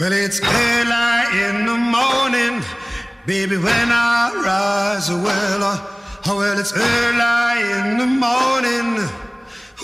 Well, it's early in the morning, baby, when I rise. Well, uh, oh, well, it's early in the morning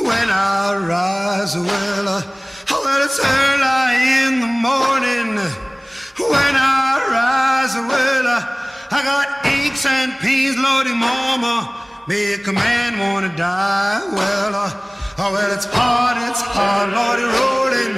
when I rise. Well, uh, oh, well, it's early in the morning when I rise. Well, uh, I got aches and pains, Lordy, mama, make a man wanna die. Well, Oh, well, it's hard, it's hard, Lordy, rolling.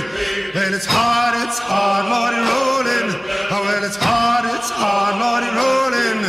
Well, it's hard, it's hard, Lordy, rolling. Oh, well, it's hard, it's hard, Lordy, rolling.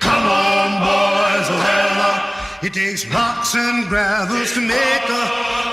Come on, boys, well, uh, it takes rocks and gravels to make a,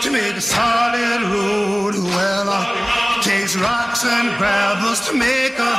to make a solid road. Well, uh, it takes rocks and gravels to make a,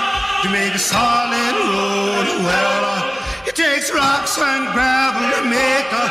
to make a solid road. Well, uh, it takes rocks and gravel to make a,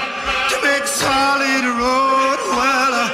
to make a solid road well, uh,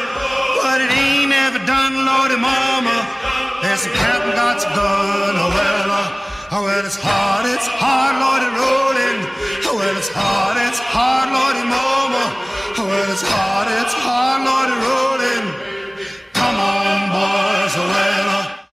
but it ain't ever done, Lordy Mama. There's a captain a gun, oh well, uh, oh well, it's hard, it's hard, Lordy rolling. Oh well, it's hard, it's hard, Lordy